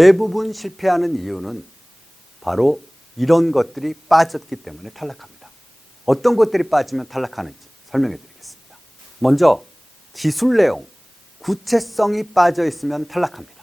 대부분 실패하는 이유는 바로 이런 것들이 빠졌기 때문에 탈락합니다. 어떤 것들이 빠지면 탈락하는지 설명해 드리겠습니다. 먼저 기술 내용, 구체성이 빠져 있으면 탈락합니다.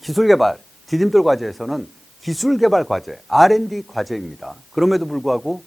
기술 개발, 디딤돌 과제에서는 기술 개발 과제, R&D 과제입니다. 그럼에도 불구하고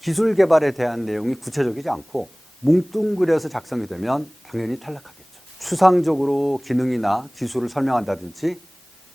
기술 개발에 대한 내용이 구체적이지 않고 뭉뚱그려서 작성이 되면 당연히 탈락하겠죠. 추상적으로 기능이나 기술을 설명한다든지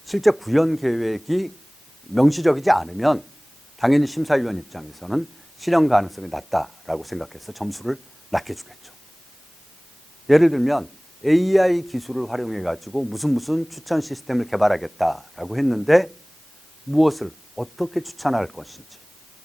실제 구현 계획이 명시적이지 않으면 당연히 심사위원 입장에서는 실현 가능성이 낮다라고 생각해서 점수를 낮게 주겠죠. 예를 들면 AI 기술을 활용해 가지고 무슨 무슨 추천 시스템을 개발하겠다라고 했는데 무엇을 어떻게 추천할 것인지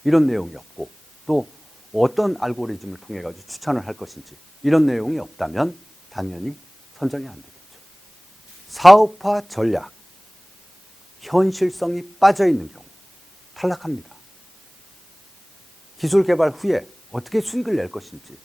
이런 내용이 없고 또 어떤 알고리즘을 통해 가지고 추천을 할 것인지 이런 내용이 없다면 당연히 선정이 안 되겠죠. 사업화 전략 현실성이 빠져 있는 경우 탈락합니다. 기술 개발 후에 어떻게 수익을 낼 것인지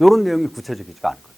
이런 내용이 구체적이지가 않은 거죠.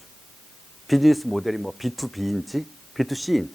비즈니스 모델이 뭐 B2B인지 B2C인지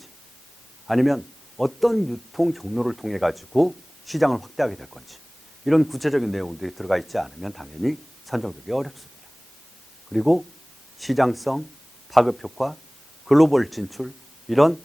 아니면 어떤 유통 경로를 통해 가지고 시장을 확대하게 될 건지 이런 구체적인 내용들이 들어가 있지 않으면 당연히 선정되기 어렵습니다. 그리고 시장성, 파급 효과, 글로벌 진출 이런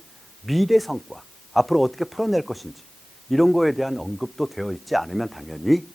미래 성과 앞으로 어떻게 풀어낼 것인지 이런 거에 대한 언급도 되어 있지 않으면 당연히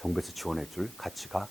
정부에서 지원해 줄 가치가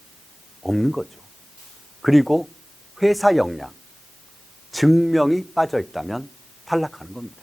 없는 거죠. 그리고 회사 역량, 증명이 빠져 있다면 탈락하는 겁니다.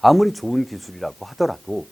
아무리 좋은 기술이라고 하더라도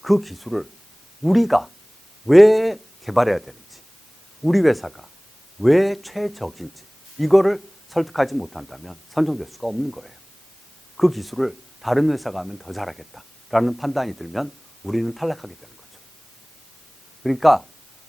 그 기술을 우리가 왜 개발해야 되는지, 우리 회사가 왜 최적인지, 이거를 설득하지 못한다면 선정될 수가 없는 거예요. 그 기술을 다른 회사가 하면 더 잘하겠다라는 판단이 들면 우리는 탈락하게 되는 거죠. 그러니까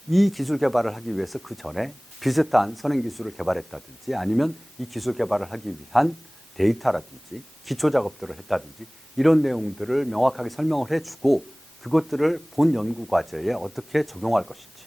이 기술 개발을 하기 위해서 그 전에 비슷한 선행 기술을 개발했다든지 아니면 이 기술 개발을 하기 위한 데이터라든지 기초 작업들을 했다든지 이런 내용들을 명확하게 설명을 해주고 그것들을 본 연구 과제에 어떻게 적용할 것인지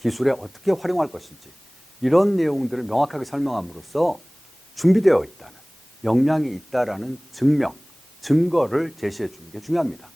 기술에 어떻게 활용할 것인지 이런 내용들을 명확하게 설명함으로써 준비되어 있다는 역량이 있다라는 증명, 증거를 제시해 주는 게 중요합니다.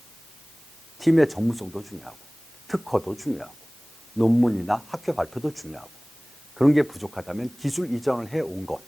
팀의 전문성도 중요하고 특허도 중요하고 논문이나 학회 발표도 중요하고 그런 게 부족하다면 기술 이전을 해 온 것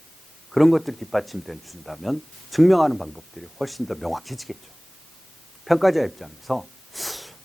그런 것들이 뒷받침돼 준다면 증명하는 방법들이 훨씬 더 명확해지겠죠. 평가자 입장에서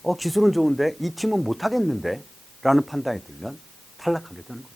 어, 기술은 좋은데 이 팀은 못하겠는데 라는 판단이 들면 탈락하게 되는 겁니다.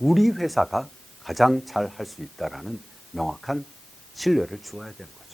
우리 회사가 가장 잘 할 수 있다라는 명확한 신뢰를 주어야 되는 거죠.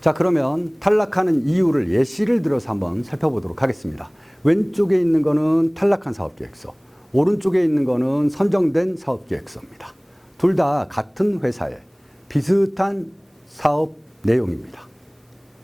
자, 그러면 탈락하는 이유를 예시를 들어서 한번 살펴보도록 하겠습니다. 왼쪽에 있는 거는 탈락한 사업 계획서, 오른쪽에 있는 거는 선정된 사업 계획서입니다. 둘 다 같은 회사에 비슷한 사업 내용입니다.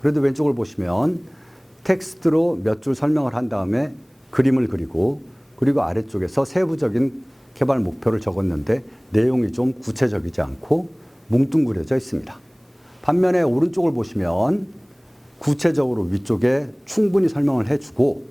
그래도 왼쪽을 보시면 텍스트로 몇 줄 설명을 한 다음에 그림을 그리고 그리고 아래쪽에서 세부적인 개발 목표를 적었는데 내용이 좀 구체적이지 않고 뭉뚱그려져 있습니다. 반면에 오른쪽을 보시면 구체적으로 위쪽에 충분히 설명을 해주고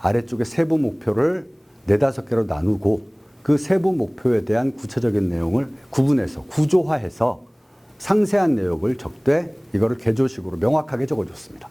아래쪽에 세부 목표를 네다섯 개로 나누고 그 세부 목표에 대한 구체적인 내용을 구분해서 구조화해서 상세한 내용을 적되 이거를 개조식으로 명확하게 적어줬습니다.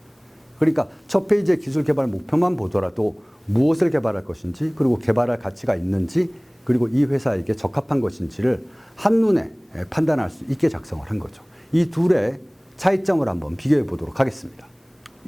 그러니까 첫 페이지의 기술 개발 목표만 보더라도 무엇을 개발할 것인지 그리고 개발할 가치가 있는지 그리고 이 회사에게 적합한 것인지를 한눈에 판단할 수 있게 작성을 한 거죠. 이 둘의 차이점을 한번 비교해 보도록 하겠습니다.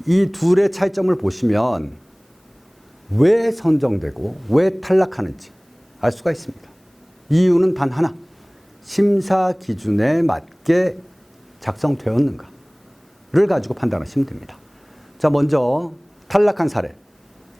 이 둘의 차이점을 보시면 왜 선정되고 왜 탈락하는지 알 수가 있습니다. 이유는 단 하나. 심사 기준에 맞게 작성되었는가를 가지고 판단하시면 됩니다. 자, 먼저 탈락한 사례,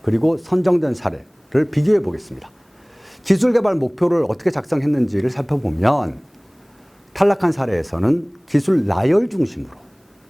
그리고 선정된 사례를 비교해 보겠습니다. 기술 개발 목표를 어떻게 작성했는지를 살펴보면 탈락한 사례에서는 기술 나열 중심으로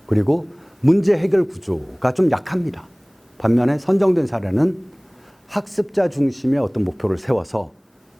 그리고 문제 해결 구조가 좀 약합니다. 반면에 선정된 사례는 학습자 중심의 어떤 목표를 세워서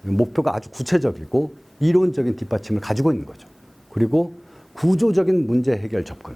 목표가 아주 구체적이고 이론적인 뒷받침을 가지고 있는 거죠. 그리고 구조적인 문제 해결 접근.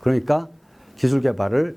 그러니까 기술 개발을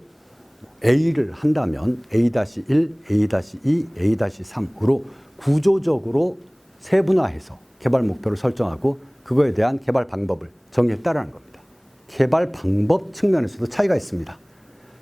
A를 한다면 A-1, A-2, A-3으로 구조적으로 세분화해서 개발 목표를 설정하고 그거에 대한 개발 방법을 정했다라는 겁니다. 개발 방법 측면에서도 차이가 있습니다.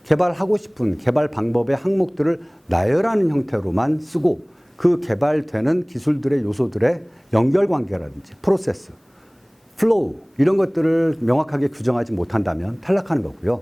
개발하고 싶은 개발 방법의 항목들을 나열하는 형태로만 쓰고 그 개발되는 기술들의 요소들의 연결 관계라든지 프로세스, 플로우 이런 것들을 명확하게 규정하지 못한다면 탈락하는 거고요.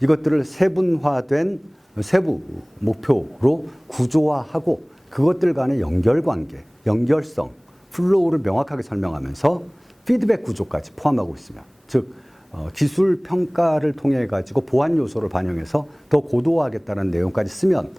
이것들을 세분화된 세부 목표로 구조화하고 그것들 간의 연결 관계, 연결성, 플로우를 명확하게 설명하면서 피드백 구조까지 포함하고 있으면 즉 어, 기술 평가를 통해 가지고 보완 요소를 반영해서 더 고도화하겠다는 내용까지 쓰면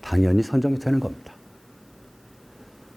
당연히 선정이 되는 겁니다.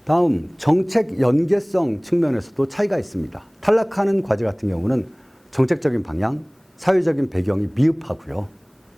다음 정책 연계성 측면에서도 차이가 있습니다. 탈락하는 과제 같은 경우는 정책적인 방향, 사회적인 배경이 미흡하고요.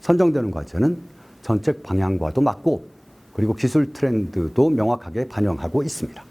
선정되는 과제는 정책 방향과도 맞고 그리고 기술 트렌드도 명확하게 반영하고 있습니다.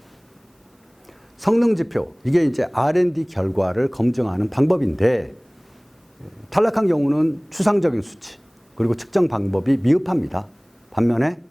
성능 지표 이게 이제 R&D 결과를 검증하는 방법인데 탈락한 경우는 추상적인 수치 그리고 측정 방법이 미흡합니다. 반면에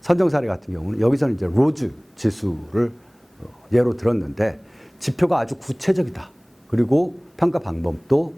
선정 사례 같은 경우는 여기서는 이제 로즈 지수를 어, 예로 들었는데 지표가 아주 구체적이다. 그리고 평가 방법도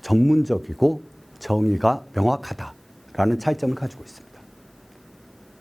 전문적이고 정의가 명확하다라는 차이점을 가지고 있습니다.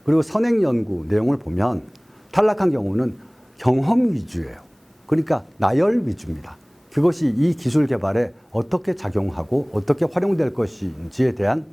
그리고 선행 연구 내용을 보면 탈락한 경우는 경험 위주예요. 그러니까 나열 위주입니다. 그것이 이 기술 개발에 어떻게 작용하고 어떻게 활용될 것인지에 대한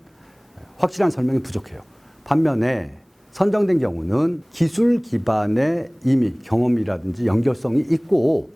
확실한 설명이 부족해요. 반면에 선정된 경우는 기술 기반의 이미 경험이라든지 연결성이 있고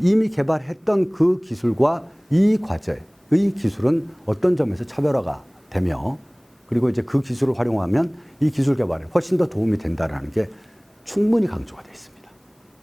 이미 개발했던 그 기술과 이 과제의 기술은 어떤 점에서 차별화가 되며 그리고 이제 그 기술을 활용하면 이 기술 개발에 훨씬 더 도움이 된다라는 게 충분히 강조가 되어 있습니다.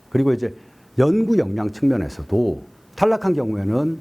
그리고 이제 연구 역량 측면에서도 탈락한 경우에는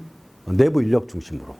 내부 인력 중심으로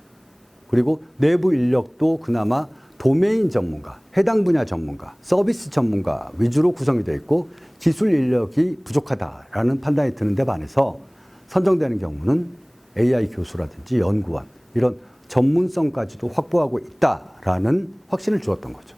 그리고 내부 인력도 그나마 도메인 전문가, 해당 분야 전문가, 서비스 전문가 위주로 구성이 되어 있고 기술 인력이 부족하다라는 판단이 드는 데 반해서 선정되는 경우는 AI 교수라든지 연구원 이런 전문성까지도 확보하고 있다라는 확신을 주었던 거죠.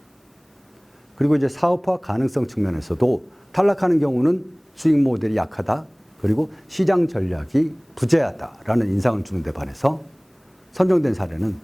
그리고 이제 사업화 가능성 측면에서도 탈락하는 경우는 수익 모델이 약하다. 그리고 시장 전략이 부재하다라는 인상을 주는 데 반해서 선정된 사례는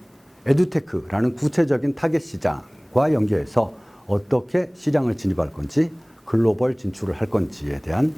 에듀테크라는 구체적인 타겟 시장과 연계해서 어떻게 시장을 진입할 건지 글로벌 진출을 할 건지에 대한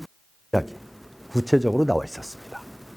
이야기 구체적으로 나와 있었습니다.